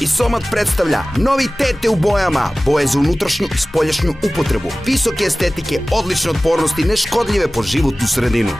i Somat predstavlja novitete u bojama, boje za unutrašnju i spoljašnju upotrebu, visoke estetike, odlične otpornosti, neškodljive po životnu sredinu.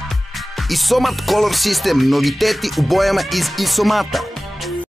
Isomat Color System noviteti u bojama iz Isomata –